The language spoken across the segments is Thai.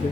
บรร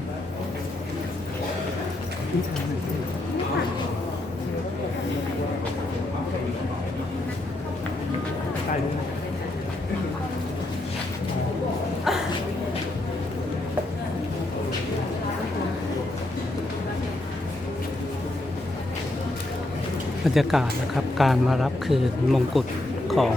ยากาศนะครับการมารับคืนมงกุฎของ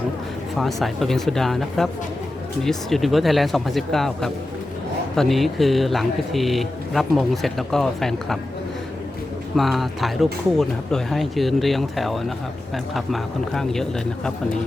ฟ้าใสประเวียนสุดานะครับ Miss Universe Thailand 2019 ครับ ตอนนี้คือหลังพิธีรับมงเสร็จแล้วก็แฟนคลับ มาถ่ายรูปคู่นะครับ โดยให้ยืนเรียงแถวนะครับ แฟนคลับมาค่อนข้างเยอะเลยนะครับวันนี้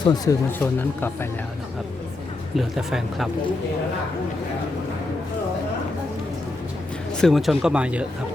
ส่วนสื่อมวลชนนั้นกลับไปแล้วนะครับ เหลือแต่แฟนคลับ สื่อมวลชนก็มาเยอะครับ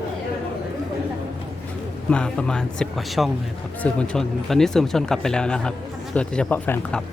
มาประมาณ 10 กว่าช่องเลยครับสื่อมวลชน ตอนนี้สื่อมวลชนกลับไปแล้วนะครับเหลือแต่เฉพาะแฟนคลับ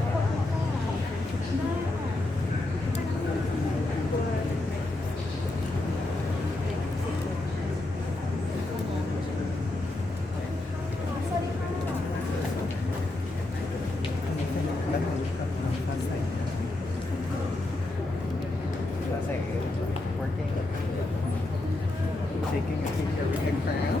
taking a picture with her crown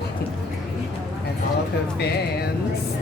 and all of her fans.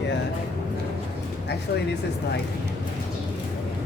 Yeah. Actually, this is like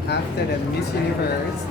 after the Miss Universe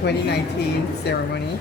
2019 ceremony.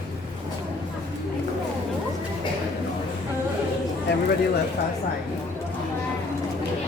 Everybody loves Kasai.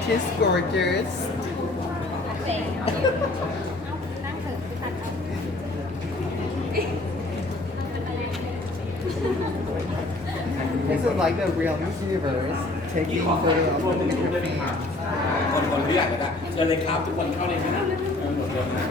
She's gorgeous. like the real Miss Universe taking photo of the different fans. คนคนที่อยากจะได้เชิญเลยครับทุกคนเข้าเลยครับเออหมดเลยนะ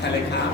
ถ่ายเลยครับ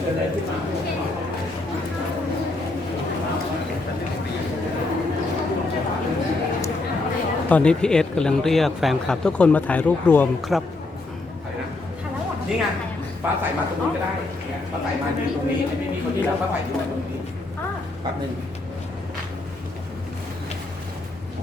เชิญเลยที่มาตอนนี้พี่เอสกำลังเรียกแฟนคลับทุกคนมาถ่ายรูปรวมครับ นี่ไงฟ้าใสมาตรงนี้ก็ได้เนี่ยฟ้าใสมายืนตรงนี้ให้พี่พี่คนที่แล้วฟ้าใสที่มาตรงนี้แป๊บหนึงโอ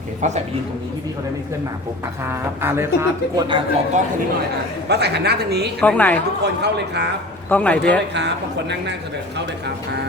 เคฟ้าใสไปยืนตรงนี้พี่พี่เขาได้ไม่เคลื่อนมาปุ๊บอะครับอะเลยครับทุกคนอะขอกล้องตรงนี้หน่อยอะฟ้าใสหันหน้าทางนี้กล้องไหนทุกคนเข้าเลยครับกล้องไหนพี่เข้าเลยครับบางคนนั่งหน้าเสด็จเข้าเลยครับอ่า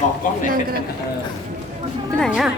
ขอกล้องหน่อยเออไปไหนอะ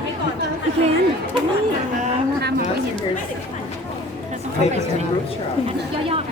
พี่เคนนี่ Take a group shot. ย่อๆ